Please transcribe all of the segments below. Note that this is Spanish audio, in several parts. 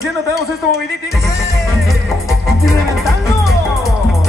Haciendo tenemos esto movidito y reventando.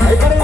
Ahí para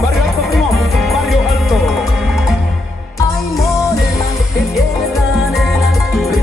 Barrio Alto, primo, Barrio Alto. Ay, morena, que tiene la nena, y pero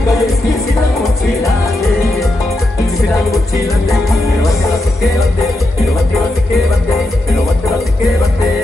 bate, bate, que bate, pero bate, bate, que bate, pero bate, bate, que bate.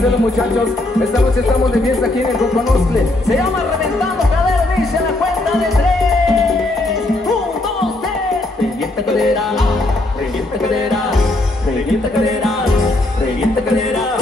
Saben hacerlo muchachos. Esta estamos de fiesta aquí en el Coconostle Se llama Reventando Cadera, dice la cuenta de tres. Un, dos, tres. Revienta cadera, revienta cadera Revienta cadera, revienta cadera.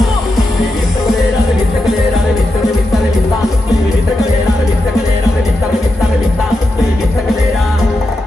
Revienta cadera, revienta cadera, revienta, revienta, revienta. Revienta cadera, revienta cadera, revienta, revienta, revienta. Revienta cadera,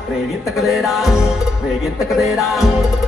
revienta cadera Revienta cadera,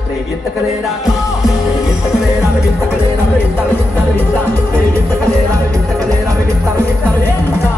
revienta cadera Revienta cadera, revienta cadera, revienta, revienta, revienta Revienta cadera, revienta cadera, revienta, revienta, revienta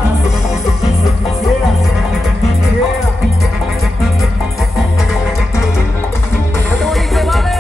¡Qué bonito, vale!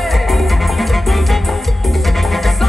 ¡Eso!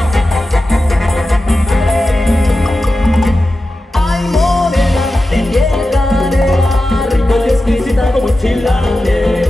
Ay, morena, te tiene cadera, rica y exquisita como chilante,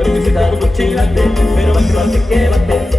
exquisita como chilante, pero que bate, pero bate,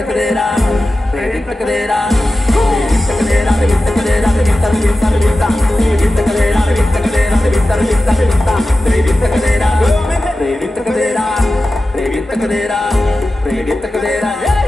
revienta cadera, revienta cadera. Revienta cadera, revienta cadera, revienta, revienta, revienta. Revienta cadera, revienta cadera, revienta, revienta, revienta. Revienta cadera, revienta cadera, revienta cadera, revienta cadera. ¡Ey!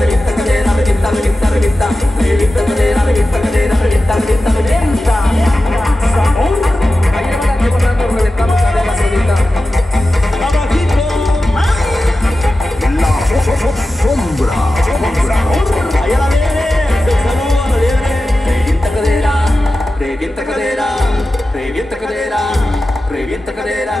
cadera,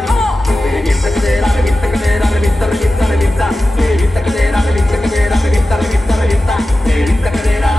revienta cadera, revienta cadera, revienta, revienta, revienta, revienta cadera, revienta cadera, revienta, revienta, revienta, revienta cadera,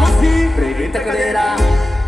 revienta cadera,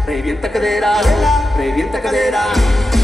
revienta cadera, revienta cadera,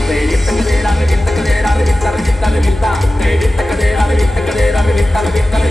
revienta cadera, revienta cadera, revienta, cadera, revienta cadera, revienta cadera, revienta, revienta,